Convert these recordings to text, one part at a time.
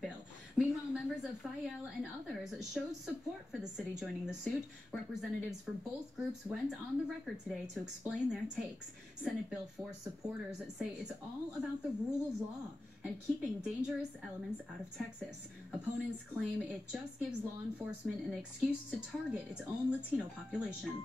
Bill. Meanwhile, members of FIEL and others showed support for the city joining the suit. Representatives for both groups went on the record today to explain their takes. Senate Bill 4 supporters say it's all about the rule of law and keeping dangerous elements out of Texas. Opponents claim it just gives law enforcement an excuse to target its own Latino population.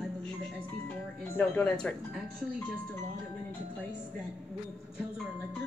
I believe that SB4 is No, don't answer it. actually just a law that went into place that will tells our elected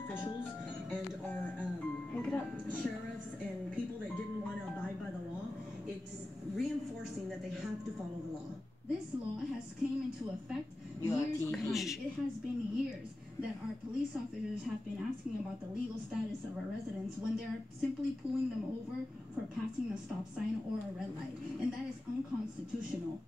reinforcing that they have to follow the law. This law has came into effect You years TV. behind. It has been years that our police officers have been asking about the legal status of our residents when they're simply pulling them over for passing a stop sign or a red light, and that is unconstitutional.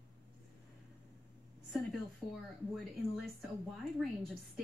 Senate Bill 4 would enlist a wide range of state and local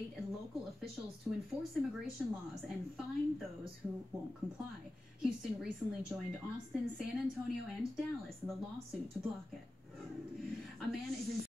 officials to enforce immigration laws and fine those who won't comply. Houston recently joined Austin, San Antonio, and Dallas in the lawsuit to block it.